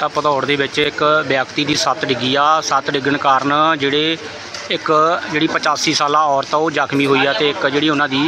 ਤਾਂ ਭਦੌੜ ਦੇ ਵਿੱਚ ਇੱਕ ਵਿਅਕਤੀ ਦੀ ਸੱਤ ਡਿੱਗੀ ਆ। ਸੱਤ ਡਿੱਗਣ ਕਾਰਨ ਜਿਹੜੇ ਇੱਕ ਜਿਹੜੀ 85 ਸਾਲਾ ਔਰਤ ਆ, ਉਹ ਜ਼ਖਮੀ ਹੋਈ ਆ ਤੇ ਇੱਕ ਜਿਹੜੀ ਉਹਨਾਂ ਦੀ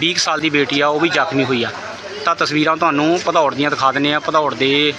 20 ਕੁ ਸਾਲ ਦੀ ਬੇਟੀ ਆ, ਉਹ ਵੀ ਜ਼ਖਮੀ ਹੋਈ ਆ। ਤਾਂ ਤਸਵੀਰਾਂ ਤੁਹਾਨੂੰ ਭਦੌੜ ਦੀਆਂ ਦਿਖਾ ਦਿੰਦੇ ਆ। ਭਦੌੜ ਦੇ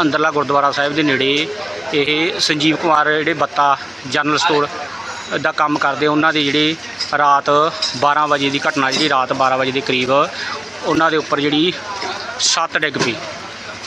ਅੰਦਰਲਾ ਗੁਰਦੁਆਰਾ ਸਾਹਿਬ ਦੇ ਨੇੜੇ ਇਹ ਸੰਜੀਵ ਕੁਮਾਰ ਜਿਹੜੇ ਬੱਤਾ ਜਨਰਲ ਸਟੋਰ ਦਾ ਕੰਮ ਕਰਦੇ ਉਹਨਾਂ ਦੇ ਜਿਹੜੇ ਰਾਤ 12 ਵਜੇ ਦੀ ਘਟਨਾ ਜਿਹੜੀ ਰਾਤ 12 ਵਜੇ ਦੇ ਕਰੀਬ ਉਹਨਾਂ ਦੇ ਉੱਪਰ ਜਿਹੜੀ ਛੱਤ ਡਿੱਗ ਪਈ।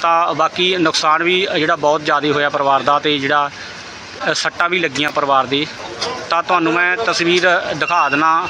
ਤਾਂ ਬਾਕੀ ਨੁਕਸਾਨ ਵੀ ਜਿਹੜਾ ਬਹੁਤ ਜ਼ਿਆਦਾ ਹੋਇਆ ਪਰਿਵਾਰ ਦਾ ਤੇ ਜਿਹੜਾ ਸੱਟਾਂ ਵੀ ਲੱਗੀਆਂ ਪਰਿਵਾਰ ਦੇ। ਤਾਂ ਤੁਹਾਨੂੰ ਮੈਂ ਤਸਵੀਰ ਦਿਖਾ ਦਿੰਦਾ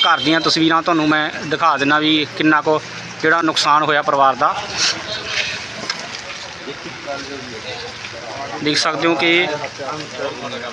ਘਰ ਦੀਆਂ ਤਸਵੀਰਾਂ ਤੁਹਾਨੂੰ ਮੈਂ ਦਿਖਾ ਦਿੰਦਾ ਵੀ ਕਿੰਨਾ ਕੁ ਜਿਹੜਾ ਨੁਕਸਾਨ ਹੋਇਆ ਪਰਿਵਾਰ ਦਾ। ਦੇਖ ਸਕਦੇ ਹੋ ਕਿ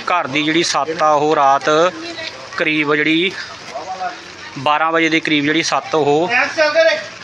ਘਰ ਦੀ ਜਿਹੜੀ ਸੱਤ ਆ, ਉਹ ਰਾਤ ਕਰੀਬ ਜਿਹੜੀ 12 ਵਜੇ ਦੇ ਕਰੀਬ ਜਿਹੜੀ ਸੱਤ, ਉਹ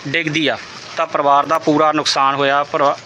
ਡਿੱਗਦੀ ਆ। ਤਾਂ ਪਰਿਵਾਰ ਦਾ ਪੂਰਾ ਨੁਕਸਾਨ ਹੋਇਆ। ਪਰਿਵਾ-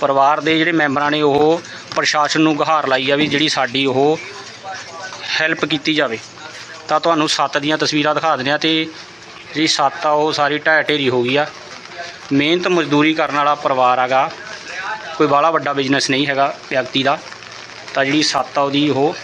ਪਰਿਵਾਰ ਦੇ ਜਿਹੜੇ ਮੈਂਬਰਾਂ ਨੇ ਉਹ ਪ੍ਰਸ਼ਾਸਨ ਨੂੰ ਗੁਹਾਰ ਲਾਈ ਆ ਵੀ ਜਿਹੜੀ ਸਾਡੀ ਉਹ ਹੈਲਪ ਕੀਤੀ ਜਾਵੇ। ਤਾਂ ਤੁਹਾਨੂੰ ਸੱਤ ਦੀਆਂ ਤਸਵੀਰਾਂ ਦਿਖਾ ਦਿੰਦੇ ਆ ਤੇ ਜਿਹੜੀ ਸੱਤ ਆ, ਉਹ ਸਾਰੀ ਢਹਿ ਢੇਰੀ ਹੋ ਗਈ ਆ। ਮਿਹਨਤ ਮਜ਼ਦੂਰੀ ਕਰਨ ਵਾਲਾ ਪਰਿਵਾਰ ਹੈਗਾ। ਕੋਈ ਬਾਹਲਾ ਵੱਡਾ ਬਿਜ਼ਨਸ ਨਹੀਂ ਹੈਗਾ ਵਿਅਕਤੀ ਦਾ। ਤਾਂ ਜਿਹੜੀ ਸੱਤ ਆ, ਉਹਦੀ ਉਹ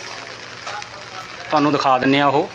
ਤੁਹਾਨੂੰ ਦਿਖਾ ਦਿੰਦੇ ਆ ਉਹ।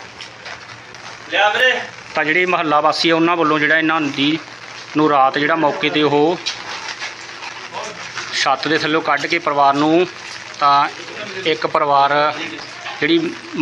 ਲਿਆ ਵੀਰੇ ਤਾਂ ਜਿਹੜੇ ਮਹੱਲਾ ਵਾਸੀ ਆ, ਉਹਨਾਂ ਵੱਲੋਂ ਜਿਹੜਾ ਇਹਨਾਂ ਦੀ ਨੂੰ ਰਾਤ ਜਿਹੜਾ ਮੌਕੇ ਤੇ ਉਹ ਛੱਤ ਦੇ ਥੱਲੇ ਕੱਢ ਕੇ ਪਰਿਵਾਰ ਨੂੰ ਤਾਂ ਇੱਕ ਪਰਿਵਾਰ ਜਿਹੜੀ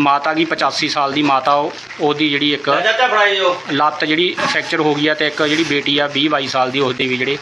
ਮਾਤਾ ਦੀ 85 ਸਾਲ ਦੀ ਮਾਤਾ ਉਹ- ਉਹਦੀ ਜਿਹੜੀ ਇੱਕ ਲੱਤ ਜਿਹੜੀ ਫ੍ਰੈਕਚਰ ਹੋ ਗਈ ਆ ਤੇ ਇੱਕ ਜਿਹੜੀ ਬੇਟੀ ਆ 20 22 ਸਾਲ ਦੀ ਉਸਦੇ ਵੀ ਜਿਹੜੇ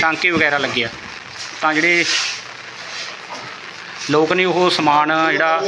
ਟਾਂਕੇ ਵਗੈਰਾ ਲੱਗੇ ਆ। ਤਾਂ ਜਿਹੜੇ ਲੋਕ ਨੇ ਉਹ ਸਮਾਨ ਜਿਹੜਾ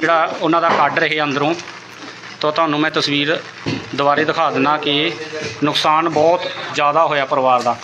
ਜਿਹੜਾ ਉਹਨਾਂ ਦਾ ਕੱਢ ਰਹੇ ਅੰਦਰੋਂ ਤਾਂ ਤੁਹਾਨੂੰ ਮੈਂ ਤਸਵੀਰ ਦੁਬਾਰੇ ਦਿਖਾ ਦਿੰਦਾ ਕਿ ਨੁਕਸਾਨ ਬਹੁਤ ਜ਼ਿਆਦਾ ਹੋਇਆ ਪਰਿਵਾਰ ਦਾ।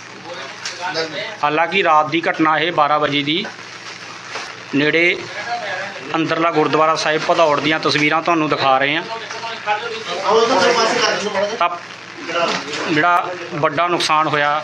ਹਾਲਾਂਕਿ ਰਾਤ ਦੀ ਘਟਨਾ ਇਹ 12 ਵਜੇ ਦੀ ਨੇੜੇ ਅੰਦਰਲਾ ਗੁਰਦੁਆਰਾ ਸਾਹਿਬ ਭਦੌੜ ਦੀਆਂ ਤਸਵੀਰਾਂ ਤੁਹਾਨੂੰ ਦਿਖਾ ਰਹੇ ਹਾਂ। ਤਾਂ ਜਿਹੜਾ ਵੱਡਾ ਨੁਕਸਾਨ ਹੋਇਆ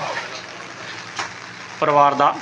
ਪਰਿਵਾਰ ਦਾ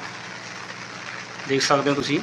ਦੇਖ ਸਕਦੇ ਹੋ ਤੁਸੀਂ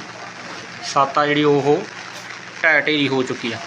ਸਾਤਾ ਜਿਹੜੀ ਉਹ ਢਹਿ ਢੇਰੀ ਹੋ ਚੁੱਕੀ ਆ।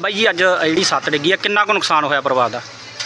ਬਾਈ ਜੀ ਅੱਜ ਜਿਹੜੀ ਸੱਤ ਡਿੱਗੀ ਆ ਕਿੰਨਾ ਕੁ ਨੁਕਸਾਨ ਹੋਇਆ ਪਰਿਵਾਰ ਦਾ?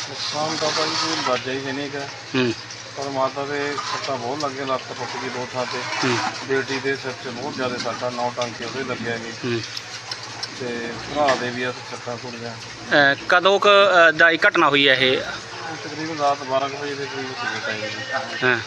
ਨੁਕਸਾਨ ਤਾਂ ਭਾਈ ਕੋਈ ਵਾਜਾ ਹੀ ਨਹੀਂ ਹੈਗਾ। ਹੂੰ। ਪਰ ਮਾਤਾ ਦੇ ਸੱਟਾਂ ਬਹੁਤ ਲੱਗੇ ਲੱਤ ਟੁੱਟ ਗਈ ਦੋ ਥਾਂ ਤੇ। ਬੇਟੀ ਦੇ ਸਿਰ 'ਚ ਬਹੁਤ ਜ਼ਿਆਦਾ ਸੱਟਾਂ ਨੌ ਟਾਂਕੇ ਉਹਦੇ ਲੱਗੇ ਹੈਗੇ ਤੇ ਭਰਾ ਦੇ ਵੀ ਆ ਸੱਟਾਂ ਕੁੜੀਆਂ ਅਹ ਕਦੋਂ ਕ ਦਾ ਇਹ ਘਟਨਾ ਹੋਈ ਹੈ ਇਹ? ਤਕਰੀਬਨ ਰਾਤ 12 ਕੁ ਵਜੇ ਦੇ ਕਰੀਬ ਸੀਗੇ ਟਾਈਮ ਜੀ ਹਾਂ।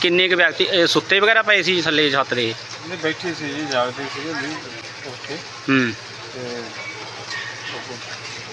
ਕਿੰਨੇ ਕੁ ਵਿਅਕਤੀ ਇਹ ਸੁੱਤੇ ਵਗੈਰਾ ਪਏ ਸੀ ਥੱਲੇ ਛੱਤ ਦੇ? ਇਹਨੇ ਬੈਠੀ ਸੀ ਜੀ ਜਾਗਦੇ ਸੀਗੇ ਉੱਠ ਕੇ ਹੂੰ। ਤੇ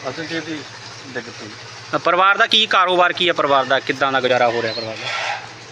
ਅਸਲ ਚ ਦੀ ਡਿੱਗ ਪਈ ਅਹ ਪਰਿਵਾਰ ਦਾ ਕੀ ਕਾਰੋਬਾਰ ਕੀ ਹੈ ਪਰਿਵਾਰ ਦਾ? ਕਿੱਦਾਂ ਦਾ ਗੁਜ਼ਾਰਾ ਹੋ ਰਿਹਾ ਪਰਿਵਾਰ ਦਾ?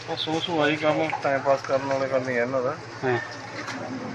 ਉਹ ਸੋ ਸੋ ਆਈ ਕੰਮ ਟਾਈਮ ਪਾਸ ਕਰਨ ਵਾਲੇ ਕੰਮ ਹੀ ਹੈ ਇਹਨਾਂ ਦਾ। ਹਾਂ।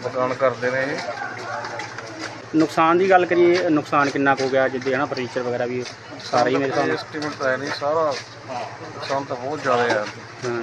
ਦੁਕਾਨ ਕਰਦੇ ਨੇ ਇਹ। ਨੁਕਸਾਨ ਦੀ ਗੱਲ ਕਰੀਏ ਨੁਕਸਾਨ ਕਿੰਨਾ ਕੁ ਹੋ ਗਿਆ? ਜਿੱਦੇ ਹਨਾ ਫਰਨੀਚਰ ਵਗੈਰਾ ਵੀ ਸਾਰਾ ਹੀ ਮੇਰੇ ਨਾਲ। ਐਸਟੀਮੇਟ ਤਾਂ ਹੈ ਨਹੀਂ ਸਾਰਾ ਨੁਕਸਾਨ ਤਾਂ ਬਹੁਤ ਜ਼ਿਆਦਾ ਹੈ ਹਾਂ।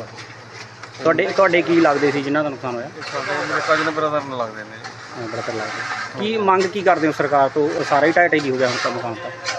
ਤੁਹਾਡੇ ਤੁਹਾਡੇ ਕੀ ਲੱਗਦੇ ਸੀ ਜਿਨ੍ਹਾਂ ਦਾ ਨੁਕਸਾਨ ਹੋਇਆ? ਇਹ ਸਾਡੇ ਮੇਰੇ ਕਜ਼ਨ ਬ੍ਰਦਰ ਨੂੰ ਲੱਗਦੇ ਨੇ। ਹਾਂ ਬਰਕਰ ਲੱਗਦੇ। ਕੀ ਮੰਗ ਕੀ ਕਰਦੇ ਹੋ ਸਰਕਾਰ ਤੋਂ? ਸਾਰਾ ਹੀ ਢਾਈ ਢਾਈ ਹੋ ਗਿਆ ਹੁਣ ਤਾਂ ਨੁਕਸਾਨ ਤਾਂ। ਜੇ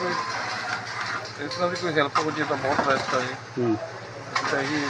ਕੋਈ ਇਸ ਤਰ੍ਹਾਂ ਦੀ ਕੋਈ ਹੈਲਪ ਹੋ ਜੇ ਤਾਂ ਬਹੁਤ ਬੈਸਟ ਹੈ ਜੀ। ਹੂੰ। ਤਾਂ ਇਹੀ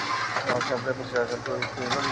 ਆਸ ਕਰਦੇ ਪ੍ਰਸ਼ਾਸਨ ਤੋਂ ਕਿ ਇਹਨਾਂ ਦੀ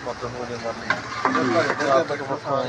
ਮਦਦ ਹੋ ਜੇ ਮਰਨੀ ਆਪ ਤੱਕ ਮੌਕਾ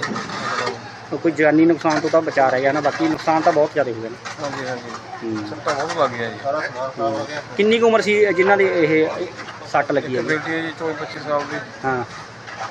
ਉਹ ਕੋਈ ਜਾਨੀ ਨੁਕਸਾਨ ਤੋਂ ਤਾਂ ਬਚਾ ਰਿਹਾ ਨਾ ਬਾਕੀ ਨੁਕਸਾਨ ਤਾਂ ਬਹੁਤ ਜ਼ਿਆਦਾ ਹੋ ਗਿਆ ਨਾ। ਹਾਂਜੀ ਹਾਂਜੀ। ਹੂੰ। ਸੱਟਾਂ ਬਹੁਤ ਲੱਗ ਗਿਆ ਜੀ। ਸਾਰਾ ਸਮਾਨ ਕਿੰਨੀ ਕੁ ਉਮਰ ਸੀ ਜਿਨ੍ਹਾਂ ਦੀ ਇਹ ਸੱਟ ਲੱਗੀ ਹੈ ਬੇਟੀ ਹੈ ਜੀ 24 25 ਸਾਲ ਦੀ। ਹਾਂ।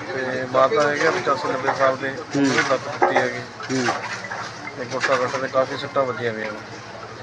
ਤੇ ਮਾਤਾ ਹੈਗੇ 85 90 ਸਾਲ ਦੇ। ਉਹਦੀ ਲੱਤ ਟੁੱਟੀ ਹੈਗੀ। ਹੂੰ। ਤੇ ਗੋਟਾ ਗੋਟਾ ਤੇ ਕਾਫੀ ਸੱਟਾਂ ਵੱਜੀਆਂ ਹੋਈਆਂ ਨੇ।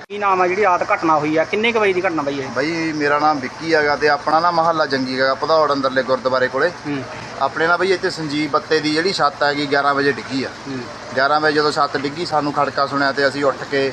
ਕੀ ਨਾਮ ਹੈ ਜਿਹੜੀ ਰਾਤ ਘਟਨਾ ਹੋਈ ਆ? ਕਿੰਨੇ ਕੁ ਵਜੇ ਦੀ ਘਟਨਾ ਬਈ ਇਹ? ਬਈ ਮੇਰਾ ਨਾਮ ਵਿੱਕੀ ਹੈਗਾ ਤੇ ਆਪਣਾ ਨਾ ਮਹੱਲਾ ਜੰਗੀ ਹੈਗਾ ਭਦੌੜ ਅੰਦਰਲੇ ਗੁਰਦੁਆਰੇ ਕੋਲੇ। ਹੂੰ। ਆਪਣੇ ਨਾ ਬਈ ਇੱਥੇ ਸੰਜੀਵ ਬੱਤੇ ਦੀ ਜਿਹੜੀ ਛੱਤ ਹੈਗੀ 11 ਵਜੇ ਡਿੱਗੀ ਆ। ਹੂੰ। 11 ਵਜੇ ਜਦੋਂ ਛੱਤ ਡਿੱਗੀ ਸਾਨੂੰ ਖੜਕਾ ਸੁਣਿਆ ਤੇ ਅਸੀਂ ਉੱਠ ਕੇ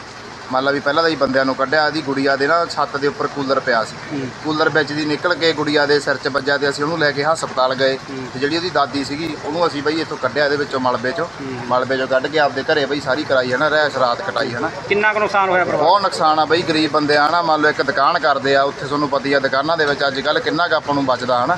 ਮੰਨ ਲਾ ਵੀ ਪਹਿਲਾਂ ਤਾਂ ਹੀ ਬੰਦਿਆਂ ਨੂੰ ਕੱਢਿਆ ਇਹਦੀ ਗੁੜੀਆ ਦੇ ਨਾ ਛੱਤ ਦੇ ਉੱਪਰ ਕੂਲਰ ਪਿਆ ਸੀ। ਕੂਲਰ ਵਿੱਚ ਦੀ ਨਿਕਲ ਕੇ ਗੁੜੀਆ ਦੇ ਸਿਰ 'ਚ ਵੱਜਾ ਤੇ ਅਸੀਂ ਉਹਨੂੰ ਲੈ ਕੇ ਹਸਪਤਾਲ ਗਏ। ਤੇ ਜਿਹੜੀ ਉਹਦੀ ਦਾਦੀ ਸੀਗੀ ਉਹਨੂੰ ਅਸੀਂ ਬਈ ਇੱਥੋਂ ਕੱਢਿਆ ਇਹਦੇ ਵਿੱਚੋਂ ਮਲਬੇ 'ਚੋਂ। ਮਲਬੇ 'ਚੋਂ ਕੱਢ ਕੇ ਆਪਦੇ ਘਰੇ ਬਈ ਸਾਰੀ ਕਰਾਈ ਹੈ ਨਾ ਰਹਿਸ਼ ਰਾਤ ਕਟਾਈ ਹੈ ਨਾ। ਕਿੰਨਾ ਕੁ ਨੁਕਸਾਨ ਹੋਇਆ ਪਰਿਵਾਰ? ਬਹੁਤ ਨੁਕਸਾਨ ਆ ਬਈ ਗਰੀਬ ਬੰਦੇ ਆ ਨਾ ਮੰਨ ਲਓ ਇੱਕ ਦੁਕਾਨ ਕਰਦੇ ਆ ਉੱਥੇ ਤੁਹਾਨੂੰ ਪਤਾ ਆ ਦੁਕਾਨਾਂ ਦੇ ਵਿੱਚ ਅੱਜ ਕੱਲ ਕਿੰਨਾ ਕੁ ਆਪਾਂ ਨੂੰ ਬਚਦਾ ਹਨਾ।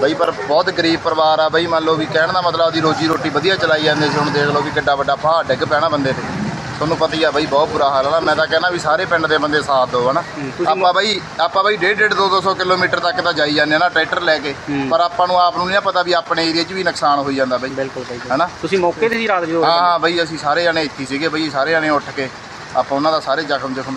ਬਈ ਪਰ ਬਹੁਤ ਗਰੀਬ ਪਰਿਵਾਰ ਆ ਬਈ ਮੰਨ ਲਓ ਵੀ ਕਹਿਣ ਦਾ ਮਤਲਬ ਉਹਦੀ ਰੋਜੀ ਰੋਟੀ ਵਧੀਆ ਚਲਾਈ ਜਾਂਦੇ ਸੀ ਹੁਣ ਦੇਖ ਲਓ ਵੀ ਕਿੱਡਾ ਵੱਡਾ ਪਹਾੜ ਡਿੱਗ ਪੈਣਾ ਬੰਦੇ ਤੇ। ਤੁਹਾਨੂੰ ਪਤਾ ਹੀ ਆ ਬਈ ਬਹੁਤ ਬੁਰਾ ਹਾਲ ਆ ਮੈਂ ਤਾਂ ਕਹਿੰਦਾ ਵੀ ਸਾਰੇ ਪਿੰਡ ਦੇ ਬੰਦੇ ਸਾਥ ਦਿਓ ਹਨਾ। ਆਪਾਂ ਬਈ ਆਪਾਂ ਬਈ 1.5 1.5 2 200 ਕਿਲੋਮੀਟਰ ਤੱਕ ਤਾਂ ਜਾਈ ਜਾਂਦੇ ਆ ਨਾ ਟਰੈਕਟਰ ਲੈ ਕੇ। ਪਰ ਆਪਾਂ ਨੂੰ ਆਪ ਨੂੰ ਨਹੀਂ ਪਤਾ ਵੀ ਆਪਣੇ ਏਰੀਆ 'ਚ ਵੀ ਨੁਕਸਾਨ ਹੋਈ ਜਾਂਦਾ ਬਈ ਬਿਲਕੁਲ ਬਿਲਕੁਲ ਹਨਾ। ਤੁਸੀਂ ਮੌਕੇ ਤੇ ਸੀ ਰਾਤ ਜਦੋਂ ਹਾਂ ਹਾਂ ਬਈ ਅਸੀਂ ਸਾਰੇ ਜਣੇ ਇੱਥੇ ਸੀਗੇ ਬਈ ਸਾਰੇ ਜਣੇ ਉੱਠ ਕੇ। ਆਪਾਂ ਉਹਨਾਂ ਦਾ ਸਾਰੇ ਜ਼ਖਮ ਜ਼ਖਮ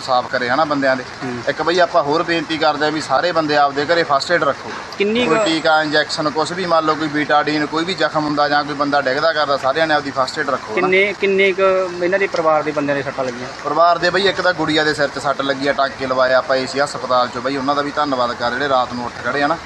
ਸਾਫ਼ ਕਰੇ ਹਨਾ ਬੰਦਿਆਂ ਦੇ। ਇੱਕ ਬਈ ਆਪਾਂ ਹੋਰ ਬੇਨਤੀ ਕਰਦੇ ਆ ਵੀ ਸਾਰੇ ਬੰਦੇ ਆਪਦੇ ਘਰੇ ਫਸਟ ਏਡ ਰੱਖੋ। ਕਿੰਨੀ ਕੋਈ ਟੀਕਾ ਇੰਜੈਕਸ਼ਨ ਕੁਝ ਵੀ ਮੰਨ ਲਓ ਕੋਈ ਬੀਟਾਡੀਨ ਕੋਈ ਵੀ ਜ਼ਖਮ ਹੁੰਦਾ ਜਾਂ ਕੋਈ ਬੰਦਾ ਡਿੱਗਦਾ ਕਰਦਾ ਸਾਰਿਆਂ ਨੇ ਆਪਦੀ ਫਸਟ ਏਡ ਰੱਖੋ ਹਨਾ। ਕਿੰਨੇ ਕਿੰਨੇ ਕੁ ਇਹਨਾਂ ਦੇ ਪਰਿਵਾਰ ਦੇ ਬੰਦਿਆਂ ਦੇ ਸੱਟਾਂ ਲੱਗੀਆਂ? ਪਰਿਵਾਰ ਦੇ ਬਈ ਇੱਕ ਤਾਂ ਗੁੜੀਆ ਦੇ ਸਿਰ 'ਚ ਸੱਟ ਲੱਗੀ ਆ ਟਾਂਕੇ ਲਵਾਏ ਆਪਾਂ ਏਸੀ ਹਸਪਤਾਲ 'ਚੋਂ। ਬਈ ਉਹਨਾਂ ਦਾ ਵੀ ਧੰਨਵਾਦ ਕਰ ਜਿਹੜੇ ਰਾਤ ਨੂੰ ਉੱਠ ਖੜੇ ਆ ਨਾ।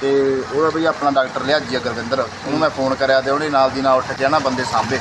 ਤੇ ਉਹਦਾ ਬਈ ਆਪਣਾ ਡਾਕਟਰ ਲਿਆ ਜੀ ਗੁਰਵਿੰਦਰ। ਉਹਨੂੰ ਮੈਂ ਫੋਨ ਕਰਿਆ ਤੇ ਉਹਨੇ ਨਾਲ ਦੀ ਨਾਲ ਉੱਠ ਕੇ ਨਾ ਬੰਦੇ ਸਾਂਭੇ।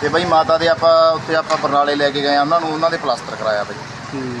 ਤੇ ਬਈ ਮਾਤਾ ਦੇ ਆਪਾਂ ਉੱਥੇ ਆਪਾਂ ਬਰਨਾਲੇ ਲੈ ਕੇ ਗਏ ਆ ਉਹਨਾਂ ਨੂੰ ਉਹਨਾਂ ਦੇ ਪਲਾਸਟਰ ਕਰਾਇਆ ਬਈ।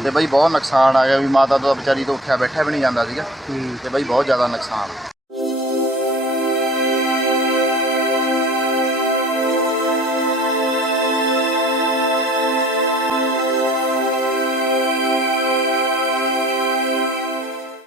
ਤੇ ਬਈ ਬਹੁਤ ਨੁਕਸਾਨ ਆ ਗਿਆ ਵੀ ਮਾਤਾ ਤੋਂ ਵਿਚਾਰੀ ਤੋਂ ਉੱਠਿਆ ਬੈਠਿਆ ਵੀ ਨਹੀਂ ਜਾਂਦਾ ਸੀਗਾ। ਤੇ ਬਈ ਬਹੁਤ ਜ਼ਿਆਦਾ ਨੁਕਸਾਨ